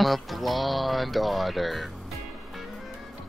I'm a blonde otter.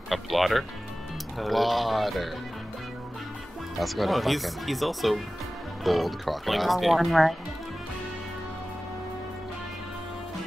A blotter? Blotter. I was going oh, to he's fucking he's also gold Like crocodile. this one right.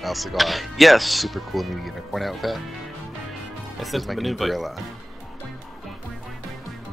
I also got a Yes. super cool new unicorn outfit. I This sent is my him an new invite. gorilla.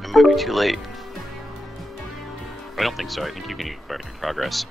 It might be too late. I don't think so. I think you can use work in progress.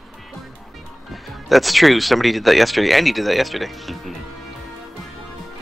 That's true. Somebody did that yesterday. Andy did that yesterday. Mm-hmm.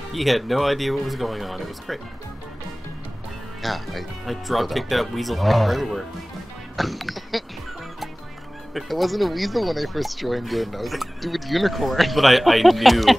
He had no idea what was going on. It was great. Yeah, I, I drop kicked down. that weasel Oh. from everywhere. it wasn't a weasel when I first joined in. I was a stupid unicorn. But I, I knew.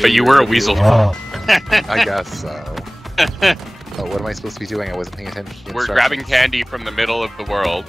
But you were a weasel. Oh. I guess so. Oh, what am I supposed to be doing? I wasn't paying attention. to the We're grabbing candy from the middle of the world.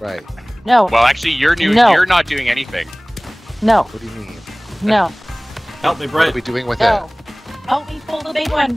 Right. No, Well, actually, you're new. No. You're not doing anything. no, What do you mean? no, Help me, What are we doing with no. it? Help me pull the big one.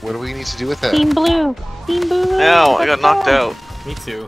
What do we need to do with it? Team blue. Team blue. No, I got knocked out. Me too.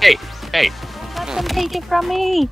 Hey, hey. Let them take it from me.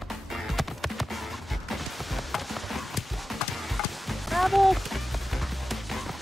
Grab it.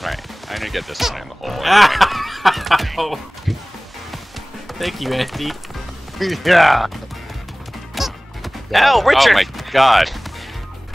Right. I'm gonna get this one in the hole. Ow! Thank you, Andy. yeah. Oh, Ow, Oh Richard! Oh my god.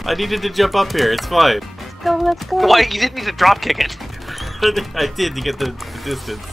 I needed to jump up here. It's fine. Let's go. Let's go. Why? You didn't need to drop kick it. I did to get the, the distance.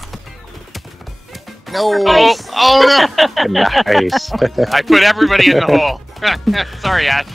No. Oh, Oh, oh no. nice. I put everybody in the hole. Sorry, Ash.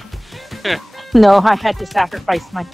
No, I had to sacrifice my.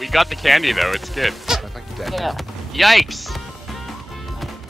We got the candy though. It's good. I'm fucking dead now. Yeah. Yikes.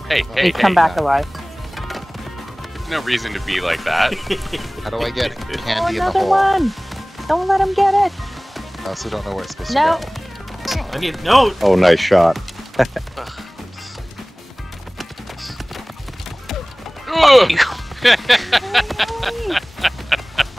Hey, They hey, come hey. back alive. There's no reason to be like that. How do I get Oh, candy in the another hole? one. Don't let him get it. I also don't know where it's supposed No. to go. I need no. oh, nice shot. Ugh.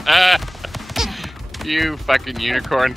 Hey, you fucking unicorn.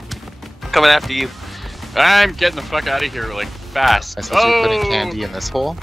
Coming after you. I'm getting the fuck out of here, like, fast. I'm supposed to be putting Oh! candy in this hole?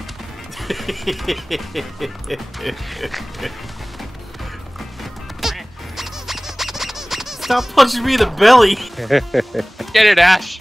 Stop punching me in the belly. Get it, Ash.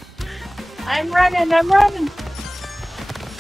I'm running. I'm running.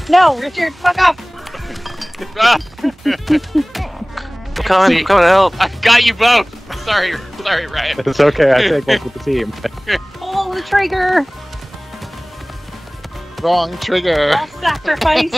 No, Richard, fuck off. I'm coming. I'm coming to help. I got you both. Sorry, sorry, Ryan. It's okay. I take one with the team. Pull the trigger. Wrong trigger. I'll sacrifice.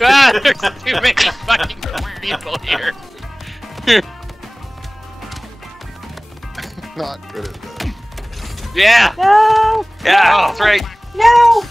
ah, there's too many fucking people here. Not good at this. Yeah. no. Yeah, that's right. No.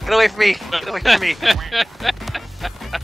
Get away from me. Get away from me.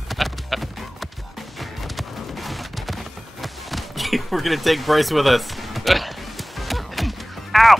We're gonna take Bryce with us. Ow!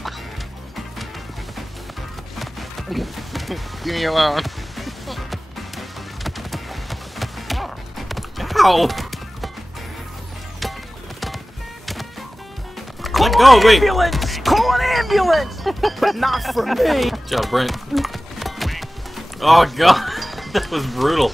Leave me alone. Ow! Let go, wait! Ambulance! Call an ambulance! but not for me! Good job, Brent. Oh god, that was brutal.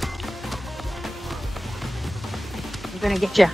I'm gonna get you.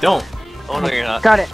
Don't. Oh no, you're not. Got it.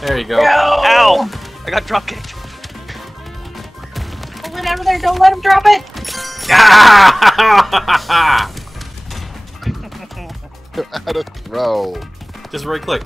There you go. Ow! I got drop kicked. Pull it out of there. Don't let him drop it. Ah! How to throw. Just right click.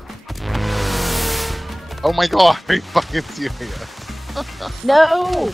Oh my god, are you fucking serious? No.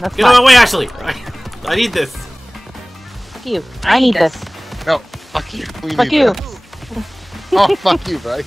That's Get out of fine. the way, Ashley! I, I need this. Fuck you. I need this. No, fuck you. We Fuck need you. this. Oh, fuck you, Bryce.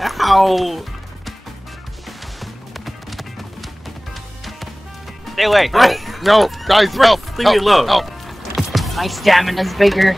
Ow! Stay away. Right. No, guys, Bryce, help! leave me help, alone. help. My stamina's bigger.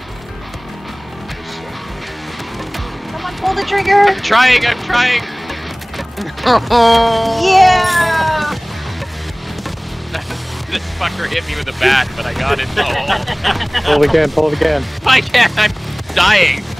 Someone pull the trigger. I'm trying. I'm trying. Yeah. This fucker hit me with a bat, but I got it. Oh, Pull it again. Pull it again. I can't. I'm dying.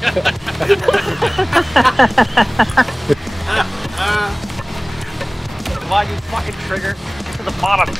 Come on, you fucking trigger. Get to the bottom.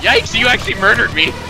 Yikes! You actually murdered me.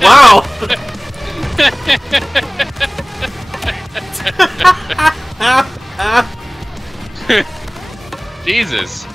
Wow! Jesus.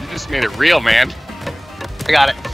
You just made it real, man. I got it.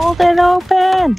Hold it open.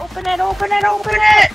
Open it, open it, open it.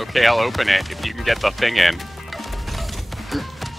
Okay, I'll open it if you can get the thing in.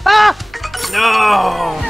Ah! No!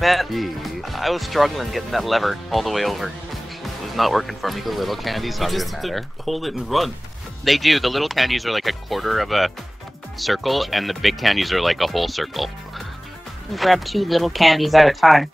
Man, I was struggling getting that lever all the way over. It was not working for me. The little candies You not just matter. hold it and run. They do. The little candies are like a quarter of a circle, and the big candies are like a whole circle. Grab two little candies at a time.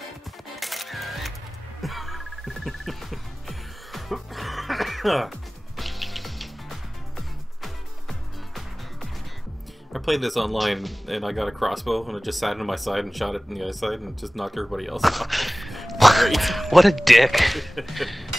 I played this online and I got a crossbow and I just sat on my side and shot it in the other side and just knocked everybody else off. Great. What a dick.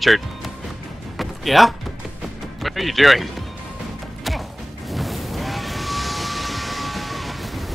Richard, Yeah? what are you doing?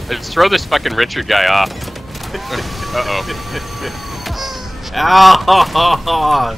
Let's throw this fucking Richard guy off. uh oh. Ow!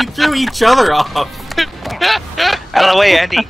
you threw each other off. Out of the way, Andy.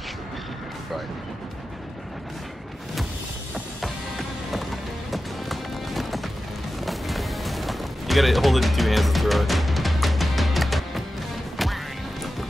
Gotta hold it in two hands and throw it.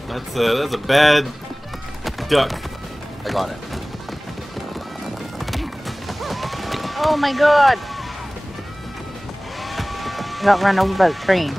That's a that's a bad duck. I got it. Oh my god. I got run over by the train.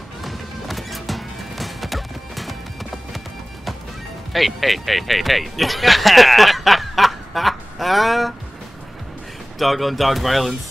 Hey, hey, hey, hey, hey. dog on dog violence.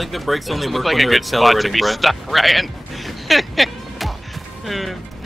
Think the brakes only work like when you're good spot to accelerating, be Brett. stuck, Ryan.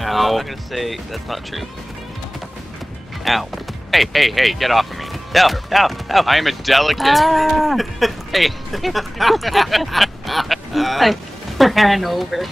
Ow. I'm gonna say that's not true. Ow. hey, hey, hey, get off of me. Ow, ow, ow. I am a delicate. Ah, Hey, I ran over.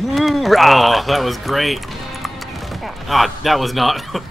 Ah. Oh, that was great. Ah, that was not.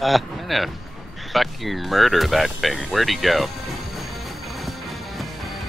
Uh. I'm gonna fucking murder that thing. Where'd he go?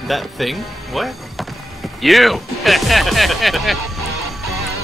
that thing? What? You!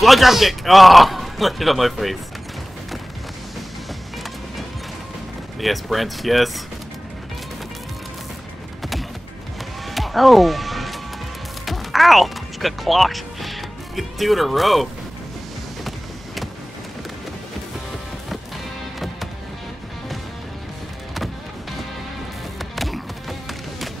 Blood drop kick! Ah, oh, landed on my face. Yes, Brent, yes. Oh, Ow! It's got clocked. You can do it in a row.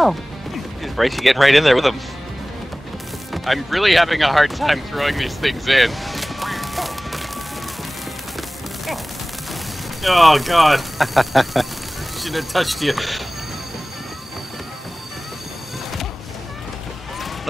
no. Jeez, Bryce, you getting right in there with him. I'm really having a hard time throwing these things in. Oh, God. Shouldn't have touched you.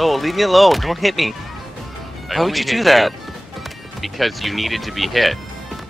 No, leave me alone. Don't hit me. I How would you do that? Because you needed to be hit.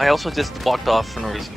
I also just walked off for no reason.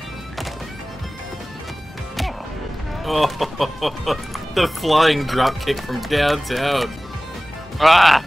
Oh, the flying drop kick from downtown. Ah!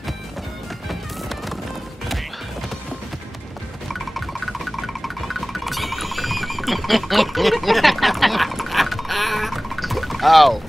Ow!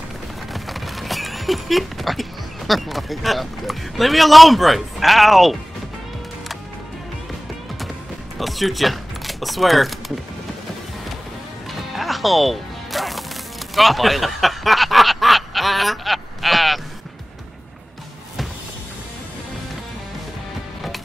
oh. Leave me alone, Bryce. Ow! I'll shoot you. I swear. Ow! Oh, Violent. ah.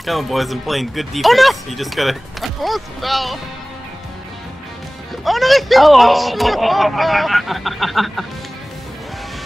Come on, boys. I'm playing good defense. You just gotta. I almost fell. Oh no! Oh.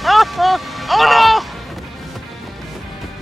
oh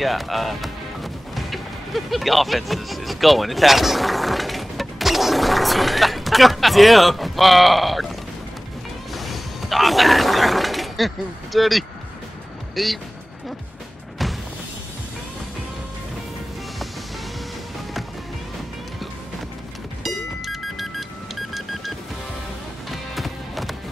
Yeah, uh... The offense is, is going. It's happening. God damn! Fuck! Dirty. Ape.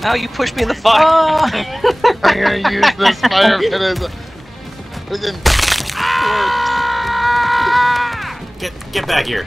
Now you pushed me in the fire. Oh, I'm gonna use this fire pit as a friggin' Get get back here.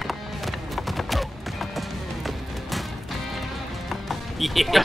Yeah.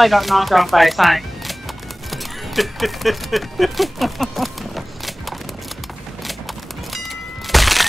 I got knocked off by a sign.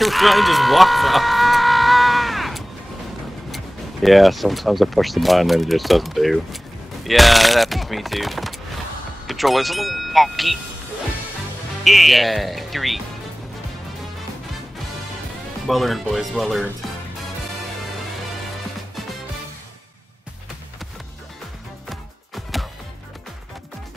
Ryan just walked off. Yeah, sometimes I push the button and it just doesn't do. Yeah, that happens to me too. Controller's a little wonky. Yeah, Yay. victory. Well earned, boys. Well earned.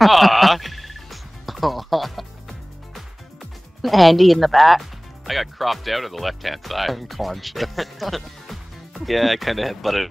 Aw, Andy in the back. I got cropped out of the left hand side. Unconscious. Yeah, I kind of had butted.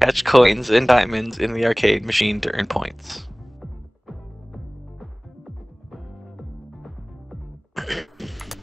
Catch coins and diamonds in the arcade machine to earn points. I,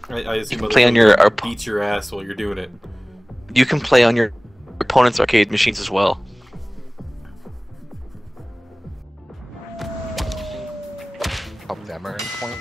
I assume other Play on your- beat your ass while you're doing it. You can play on your opponent's arcade machines as well. Help them point.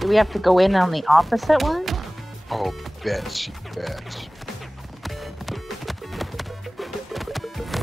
Do we have to go in on the opposite one? Oh, bitch, bitch.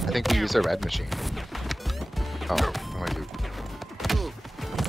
I think we use a red machine. Oh, what do I do?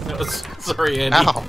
No, sorry, Andy. Ow!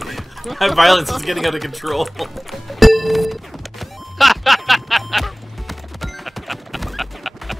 My violence is getting out of control.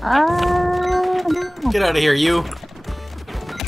Uh, no. Get out of here, you.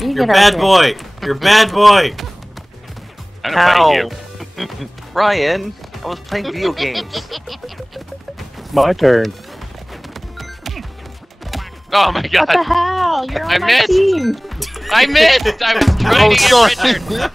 You You're a get out bad here. boy. You're a bad boy. I'm gonna fight you. Ryan, I was playing video games. My turn. Oh my god. What the hell? You're on I my missed. team. I missed! I was trying Oh, to get sorry! Richard.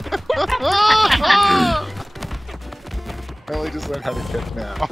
I only just learned how to kick now.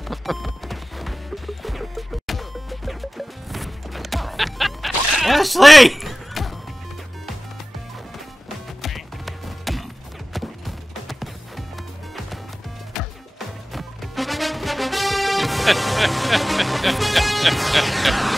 Ashley!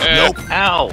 Nope. Ow!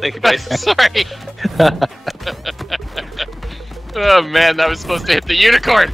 Thank you, guys. Sorry. oh man, that was supposed to hit the unicorn.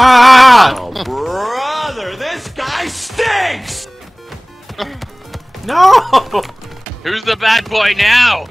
Ah! Oh, brother, this guy stinks! No! Who's the bad boy now?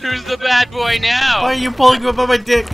Who's the bad boy now? Why are you pulling me up by my dick?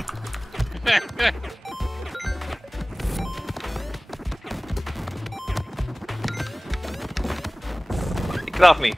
Get off me.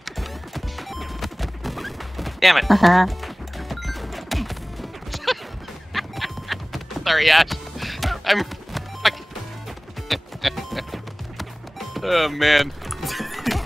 Damn it. Uh-huh. Sorry, Ash. Oh man.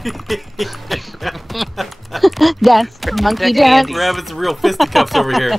Dance, monkey That's dance. Andy. We're having some real fisticuffs over here.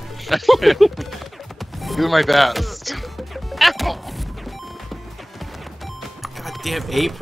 Do my best. Goddamn ape.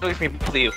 Get away me, both.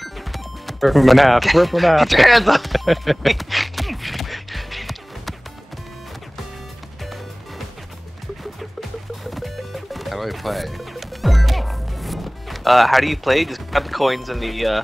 Rip him in half. Rip him in half. Get your hands off! Play? Uh, how do you play? Just grab the coins in the, uh...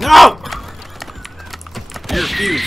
No! You're refuse.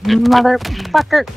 Motherfucker.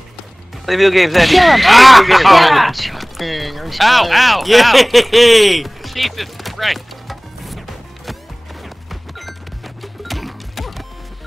Play video games, Andy. Kill him. Ah! Dang, I'm Ow! trying. Ow! Ow! Jesus Christ!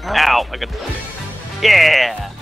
Ow! I got the stick. Yeah!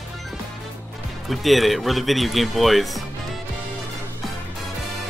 We did it. We're the video game boys.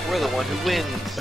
We're the one who wins.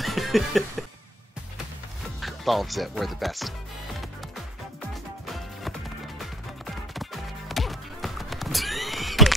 Solves it. We're the best.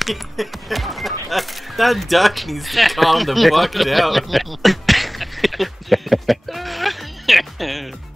that duck needs to calm the fuck down.